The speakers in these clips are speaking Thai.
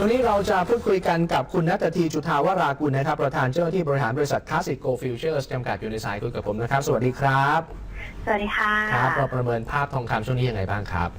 ช่วงนี้เราจะพูดคุยกันกับคุณนัตทีจุธาวรากุลนะครับ ประธานเจ้าหน้าที่บริหารบริษัท Classic Go Futures จำกัดอยู่ในสายคุยกับผมนะครับ สวัสดีครับ สวัสดีค่ะ ครับเราประเมินภาพทองคำช่วงนี้ยังไงบ้างครับ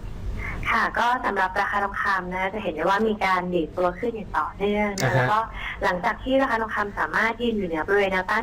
ค่ะก็สำหรับราคาทองคำนะจะเห็นได้ว่ามีการดีดตัวขึ้นอย่างต่อเนื่องอ่านะฮะแล้วก็หลังจากที่ราคาทองคำสามารถยืนอยู่เหนือบริเวณแนวต้าน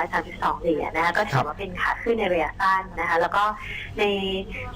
1,232 เหรียญนะคะก็ถือว่าเป็นขาขึ้นในระยะสั้นนะคะแล้วก็ใน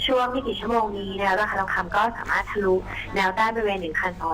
ช่วงไม่กี่ชั่วโมงนี้นะคะราคาทองคำก็สามารถทะลุแนวต้านบริเวณ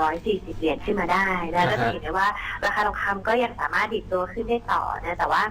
1,240 เหรียญขึ้นมาได้นะก็จะเห็นได้ว่าราคาทองคำก็ยังสามารถดีดตัวขึ้นได้ต่อนะแต่ว่า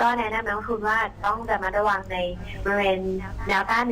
ก็แนะนำนักลงทุนว่าต้องระมัดระวังในบริเวณแนวต้าน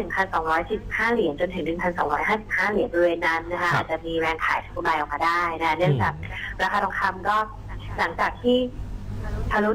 1,245เหรียญจนถึง 1,255เหรียญบริเวณนั้นนะคะครับ อาจจะมีแรงขายทำลายออกมาได้นะเนื่องจากราคาทองคำก็หลังจากที่ทะลุ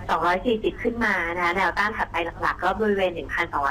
1,240 ขึ้นมานะคะแนวต้านถัดไปหลักๆ ก็บริเวณ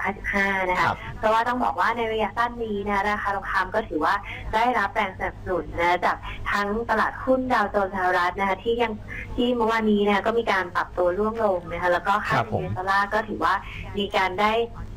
1,255 นะคะ ครับเพราะว่าต้องบอกว่าในระยะสั้นนี้นะราคาทองคำก็ถือว่าได้รับแรงสนับสนุนนะจากทั้งตลาดหุ้นดาวโจนส์สหรัฐนะคะที่ยังที่เมื่อวานนี้นะคะก็มีการปรับตัวร่วงลงนะคะแล้วก็ค่าครับเงินผมเยนดอลลาร์ก็ถือว่ามีการได้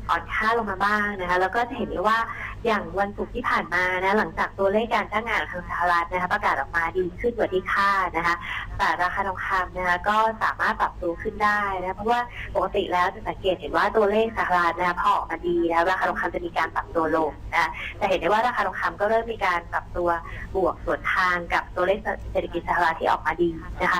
อ่อนค่าลงมาบ้างนะคะแล้วก็จะเห็นได้ว่า อย่างวันศุกร์ที่ผ่านมานะหลังจากตัวเลขการจ้างงานของทางสหรัฐนะคะประกาศออกมาดีขึ้นกว่าที่คาดนะคะแต่ราคาทองคำนะคะก็สามารถปรับตัวขึ้นได้นะเพราะว่าปกติแล้วจะสังเกตเห็นว่าตัวเลขสหรัฐนะคะพอออกมาดีแล้วราคาทองคำจะมีการปรับตัวลงนะแต่เห็นได้ว่าราคาทองคำก็เริ่มมีการปรับตัวบวกสวนทางกับตัวเลขเศรษฐกิจสหรัฐที่ออกมาดีนะคะ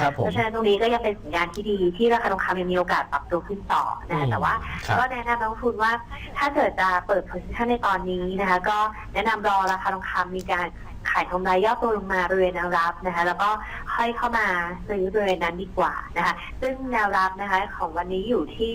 ครับผมเพราะฉะนั้นตรงนี้ก็ยังเป็นสัญญาณที่ดีที่ราคาทองคำยังมีโอกาสปรับตัวขึ้นต่ออืนะมแต่ว่าครับก็แนะนำนักลงทุนว่าถ้าเกิดจะเปิด position ในตอนนี้นะะคะก็แนะนำรอราคาทองคำมีการขายทำลายย่อตัวลงมาบริเวณแนวรับนะคะ แล้วก็ค่อยเข้ามาซื้อบริเวณนั้นดีกว่านะคะ ซึ่งแนวรับนะคะของวันนี้อยู่ที่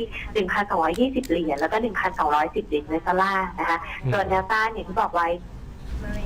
1,220 เหรียญแล้วก็ 1,210 เหรียญในดอลาร์นะคะ ส่วนแนวต้านอย่างที่บอกไว้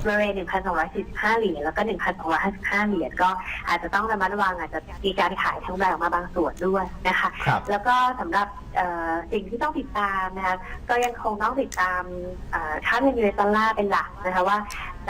บริเวณ1,245 เหรียญแล้วก็ 1,255 เหรียญก็อาจจะต้องระมัดระวังอาจจะมีการขายทั้งแรงออกมาบางส่วนด้วยนะคะ ครับ แล้วก็สำหรับเอ่อสิ่งที่ต้องติดตามนะคะก็ยังคงต้องติดตามเอ่อค่าเงินยูเอสดอลลาร์เป็นหลักนะคะว่า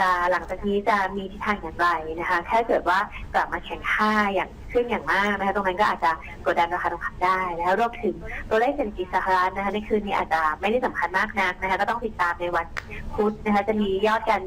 จะหลังจากนี้จะมีทิศทางอย่างไรนะคะถ้าเกิดว่ากลับมาแข่งค่าอย่างขึ้นอย่างมากนะคะตรงนั้นก็อาจจะกดดันราคาทองคำได้แล้วรวมถึงตัวเลขเศรษฐกิจสหรัฐนะคะในคืนนี้อาจจะไม่ได้สำคัญมากนักนะคะก็ต้องติดตามในวันพุธนะคะจะมียอดกัน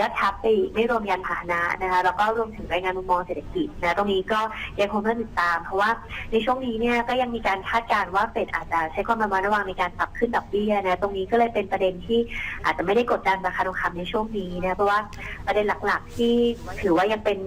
ยอดทับไปไม่รวมยานพาหนะนะคะแล้วก็รวมถึงรายงานมุมมองเศรษฐกิจนะตรงนี้ก็ยังคงต้องติดตาม เพราะว่าในช่วงนี้เนี่ยก็ยังมีการคาดการณ์ว่าเฟดอาจจะใช้ความระมัดระวังในการปรับขึ้นดอกเบี้ยนะตรงนี้ก็เลยเป็นประเด็นที่อาจจะไม่ได้กดดันราคาทองคำในช่วงนี้นะเพราะว่าประเด็นหลักๆ ที่ถือว่ายังเป็น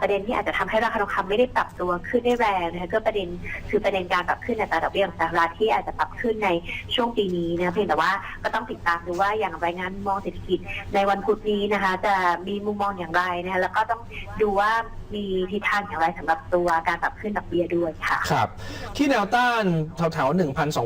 ประเด็นที่อาจจะทำให้ราคาทองคำไม่ได้ปรับตัวขึ้นได้แรงนะคะก็ประเด็นคือประเด็นการปรับขึ้นอัตราดอกเบี้ยของสหรัฐที่อาจจะปรับขึ้นในช่วงปีนี้นะเพียงแต่ว่าก็ต้องติดตามดูว่าอย่างรายงานมุมมองเศรษฐกิจในวันพุธนี้นะคะ จะมีมุมมองอย่างไรนะคะแล้วก็ต้องดูว่ามีทิศทางอย่างไรสำหรับตัวการปรับขึ้นดอกเบี้ยด้วยค่ะ ครับ ที่แนวต้านแถวๆ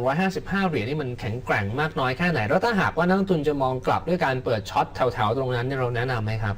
1,255 เหรียญนี่มันแข็งแกร่งมากน้อยแค่ไหน แล้วถ้าหากว่านักลงทุนจะมองกลับด้วยการเปิดช็อตแถวๆตรงนั้นเนี่ยเราแนะนำไหมครับ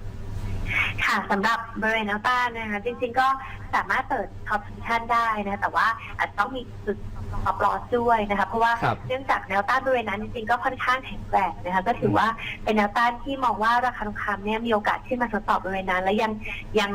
ค่ะสำหรับบริเวณแนวต้านนะคะ จริงๆก็สามารถเปิดท็อปพิชันได้นะ แต่ว่าอาจจะต้องมีจุด ท็อปลอสด้วยนะคะเพราะว่าครับเนื่องจากแนวต้านบริเวณนั้นจริงๆก็ค่อนข้างแข็งแกร่งนะคะก็ถือว่าเป็นแนวต้านที่มองว่าราคาทองคำเนี่ยมีโอกาสขึ้นมาทดสอบบริเวณนั้น และยังยัง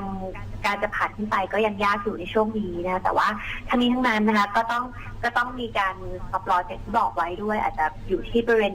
การจะผ่านขึ้นไปก็ยังยากอยู่ในช่วงนี้นะคะแต่ว่าทั้งนี้ทั้งนั้นนะคะก็ต้องก็ต้องมีการท็อปลอสอย่างที่บอกไว้ด้วย อาจจะอยู่ที่บริเวณ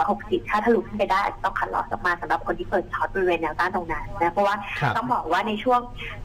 1,260 ถ้าทะลุขึ้นไปได้อาจจะต้องคัดลอสออกมาสำหรับคนที่เปิดช็อตบริเวณแนวต้านตรงนั้นนะเพราะว่าครับ ต้องบอกว่าในช่วง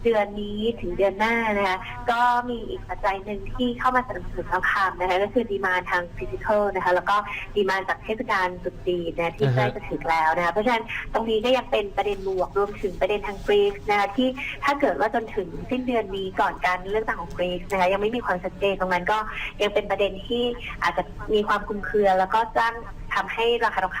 เดือนนี้ถึงเดือนหน้านะคะก็มีอีกปัจจัยหนึ่งที่เข้ามาสนับสนุนทองคำนะคะก็คือดีมาทางฟิสิกอลนะคะแล้วก็ดีมาจากเทศกาลตรุษจีนนะที่อือฮะใกล้จะถึงแล้วนะคะเพราะฉะนั้นตรงนี้ก็ยังเป็นประเด็นบวกรวมถึงประเด็นทางกรีซนะคะที่ถ้าเกิดว่าจนถึงสิ้นเดือนนี้ก่อนการเลือกตั้งของกรีซนะคะยังไม่มีความชัดเจนตรงนั้นก็ยังเป็นประเด็นที่อาจจะมีความคลุมเครือแล้วก็สร้างทำให้ราคาทองค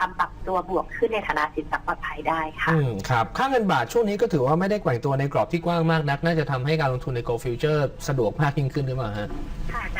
ำปรับตัวบวกขึ้นในฐานะสินทรัพย์ปลอดภัยได้ค่ะ อืมครับ ค่าเงินบาทช่วงนี้ก็ถือว่าไม่ได้แกว่งตัวในกรอบที่กว้างมากนัก น่าจะทำให้การลงทุนใน Go Future สะดวกมากยิ่งขึ้นหรือเปล่าฮะ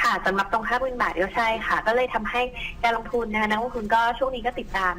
ค่ะสำหรับตรงค่าเงินบาทก็ใช่ค่ะ ก็เลยทำให้การลงทุนนะคะนักลงทุนก็ช่วงนี้ก็ติดตาม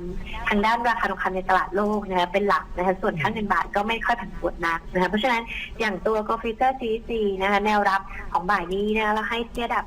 ทางด้านราคาทองคำในตลาดโลกนะคะเป็นหลักนะคะส่วนค่าเงินบาทก็ไม่ค่อยผันผวนนักนะคะเพราะฉะนั้นอย่างตัว g o f i t e r GC นะคะแนวรับของบ่ายนี้นะคะเราให้ที่ระดับ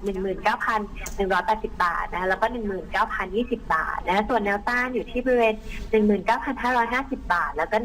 19,180 บาทนะคะแล้วก็ 19,020 บาทนะคะส่วนแนวต้านอยู่ที่บริเวณ 19,550 บาท แล้วก็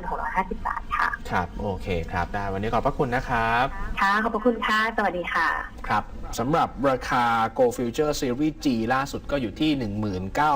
19,650 บาทค่ะ ครับ โอเคครับ ได้ วันนี้ขอบพระคุณนะครับ ค่ะ ขอบพระคุณค่ะ สวัสดีค่ะ ครับสำหรับราคา Go Future Series G ล่าสุดก็อยู่ที่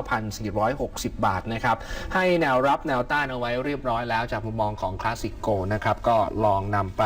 19,460 บาทนะครับ ให้แนวรับแนวต้านเอาไว้เรียบร้อยแล้วจากมุมมองของ Classic Go นะครับ ก็ลองนำไป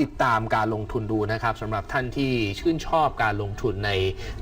ติดตามการลงทุนดูนะครับสำหรับท่านที่ชื่นชอบการลงทุนใน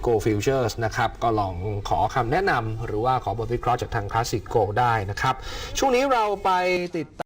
Go Futures นะครับ ก็ลองขอคำแนะนำหรือว่าขอบทวิเคราะห์จากทาง Classic Go ได้นะครับ ช่วงนี้เราไปติดตาม